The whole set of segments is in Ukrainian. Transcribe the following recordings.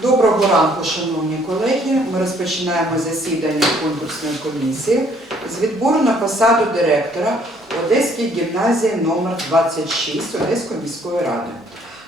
Доброго ранку, шановні колеги. Ми розпочинаємо засідання конкурсної комісії з відбору на посаду директора Одеської гімназії номер 26 Одеської міської ради.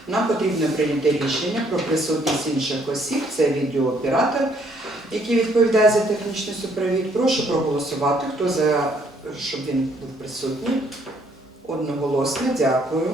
Нам потрібно прийняти рішення про присутність інших осіб. Це відеооператор, який відповідає за технічний супровід. Прошу проголосувати. Хто за щоб він був присутній? Одноголосно, дякую.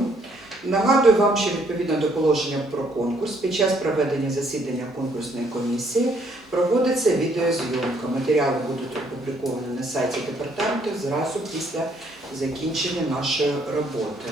Нагадую вам, що відповідно до положення про конкурс під час проведення засідання конкурсної комісії проводиться відеозйомка. Матеріали будуть опубліковані на сайті департаменту зразу після закінчення нашої роботи.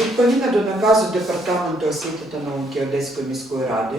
Відповідно до наказу Департаменту освіти та науки Одеської міської ради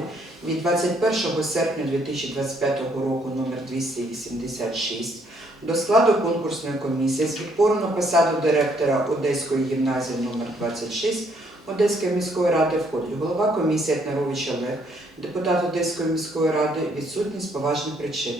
від 21 серпня 2025 року номер 286 до складу конкурсної комісії з відбору на посаду директора Одеської гімназії номер 26 Одеської міської ради входить голова комісії Етнарович Олег, депутат Одеської міської ради, відсутність поважних причин.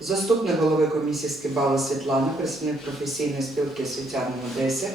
Заступник голови комісії Скибала Світлана, представник професійної спілки освітян в Одесі,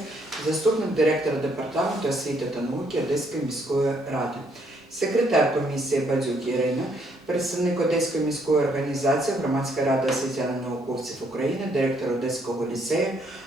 заступник директора департаменту освіти та науки Одеської міської ради, секретар комісії Бадюк Ірина, представник Одеської міської організації Громадська рада освітян науковців України, директор Одеського ліцею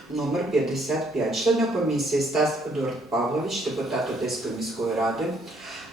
номер 55, члена комісії Стас Едуард Павлович, депутат Одеської міської ради,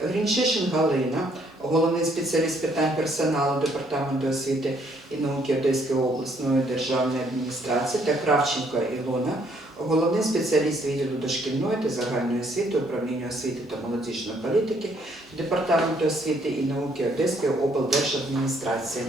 Грінчишин Галина, головний спеціаліст питань персоналу Департаменту освіти і науки Одеської обласної державної адміністрації та Кравченко Ілона, головний спеціаліст відділу дошкільної та загальної освіти, управління освіти та молодіжної політики Департаменту освіти і науки Одеської облдержадміністрації.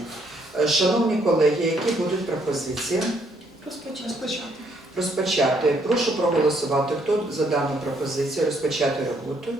Е, Шановні колеги, які будуть пропозиції? Розпочати. Розпочати. Прошу проголосувати. Хто за дану пропозицію розпочати роботу?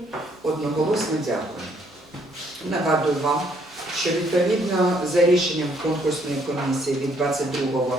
Одноголосно дякую. Нагадую вам, що відповідно за рішенням конкурсної комісії від 22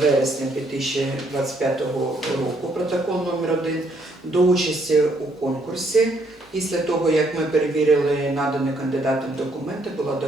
вересня 2025 року, протокол номер 1 до участі у конкурсі. Після того, як ми перевірили надані кандидатам документи, була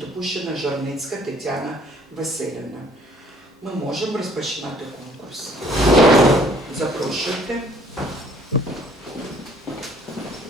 допущена Жорницька Тетяна Васильівна. Ми можемо розпочинати конкурс. Запрошуйте.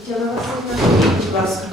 Тетяна Васильівна, Будь ласка.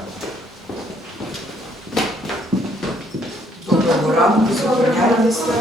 Доброго ранку, зупиняйтеся.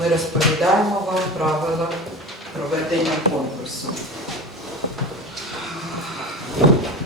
Ми розповідаємо вам правила проведення конкурсу.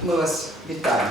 Ми вас вітаємо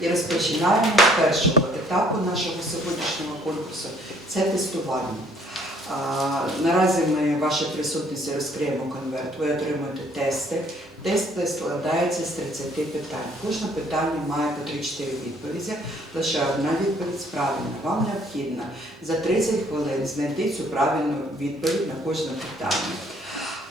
і розпочинаємо з першого етапу нашого сьогоднішнього конкурсу. Це тестування. А, Наразі ми ваші присутності розкриємо конверт. Ви отримуєте тести. Тести складаються з 30 питань. Кожне питання має по 3-4 відповіді. Лише одна відповідь правильна. Вам необхідно за 30 хвилин знайти цю правильну відповідь на кожне питання.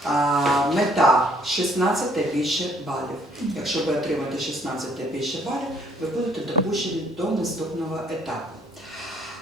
А, мета 16 та більше балів. Якщо ви отримаєте 16 та більше балів, ви будете допущені до наступного етапу.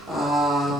А,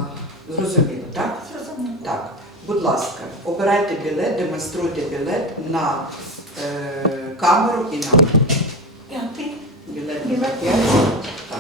зрозуміло, так? зрозуміло. Так, будь ласка, обирайте білет, демонструйте білет на камеру і на П'ятий. білет. Білет. П'ять. Так.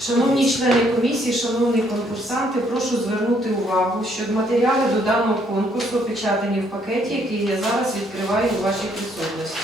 Шановні члени комісії, шановні конкурсанти, прошу звернути увагу, що матеріали до даного конкурсу опечатані в пакеті, який я зараз відкриваю у вашій присутності.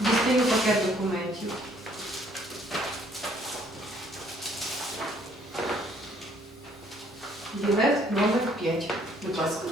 Дістаю пакет документів. Білет номер 5. Будь ласка.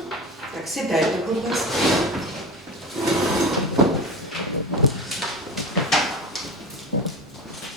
Так, сідайте, будь ласка.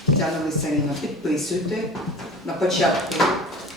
Тетяна Васильівна, підписуйте на початку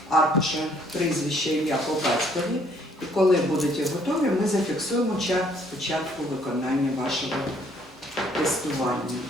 аркуша прізвище ім'я по батькові. І коли будете готові, ми зафіксуємо час спочатку виконання вашого тестування.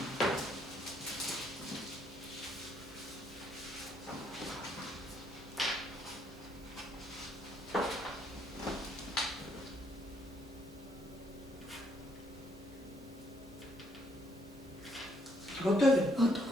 Готові? Готово.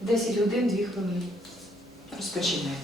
10 годин, 2 хвилини. Розпочинаємо.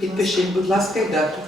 Підпишіть, будь ласка, і дату.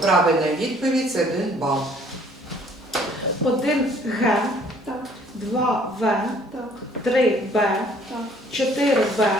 Правильна відповідь це один бал. 1 Г, Так, 2 В, так, 3 Б, так, 4 Б,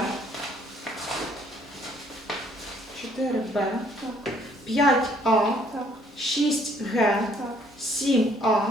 4 Б, так, 5 А, так, 6 Г, так, 7 А,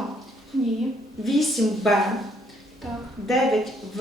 ні, 8 Б, так, 9 В,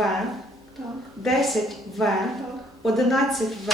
так, 10 В, так, 11 В,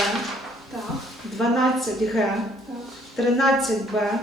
так, 12 Г, 13Б,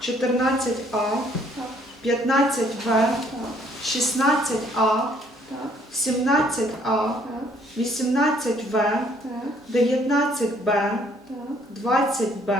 14А, 15В, 16А, 17А, 18В, 19Б, 20Б,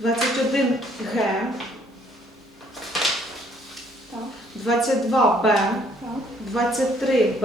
21Г, 22Б, 23Б,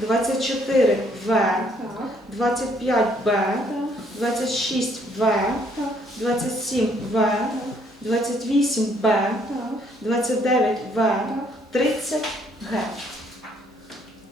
24В, 25Б, 26В, 27В, 28Б, 29В, 30Г.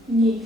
Ні.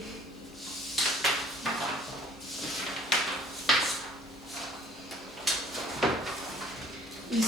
Із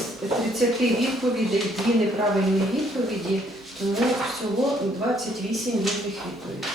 30 відповідей дві неправильні відповіді, тому всього 28 вірних відповідей.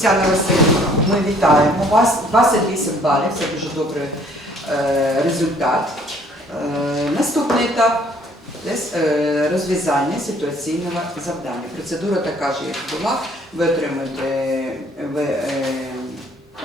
Тетяна Васильівна, ми вітаємо вас. 28 балів, це дуже добрий е, результат. Е, наступний етап десь е, розв'язання ситуаційного завдання. Процедура така ж, як була. Ви отримуєте, ви е,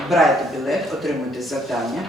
обираєте білет, отримуєте завдання.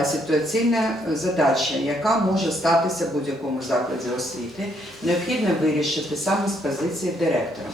Е, Ситуаційна задача, яка може статися в будь-якому закладі освіти, необхідно вирішити саме з позиції директора.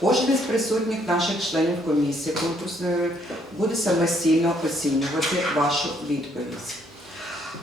Кожен із присутніх наших членів комісії конкурсної буде самостійно оцінювати вашу відповідь.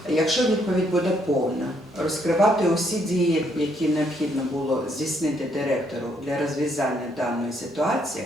Якщо відповідь буде повна, розкривати усі дії, які необхідно було здійснити директору для розв'язання даної ситуації,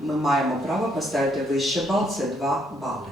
ми маємо право поставити вищий бал це 2 бали.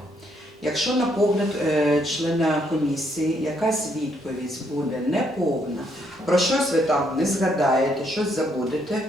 Якщо на погляд е, члена комісії якась відповідь буде неповна, про щось ви там не згадаєте, щось забудете,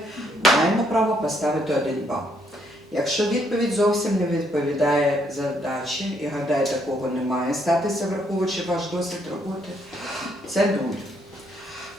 маємо право поставити один бал. Якщо відповідь зовсім не відповідає задачі, і гадаєте, такого не має статися, враховуючи ваш досвід роботи, це нуль.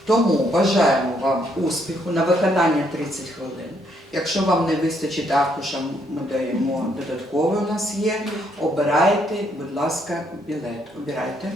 Тому бажаємо вам успіху на виконання 30 хвилин. Якщо вам не вистачить аркуша, ми даємо додатковий у нас є. Обирайте, будь ласка, білет. Обирайте.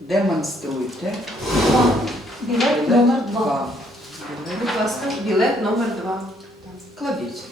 Демонструйте. білет номер два. Два. Білет. Будь ласка, білет номер 2. Кладіть.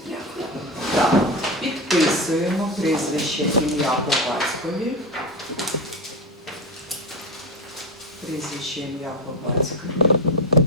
Так. Підписуємо прізвище ім'я по батькові. Прізвище ім'я по.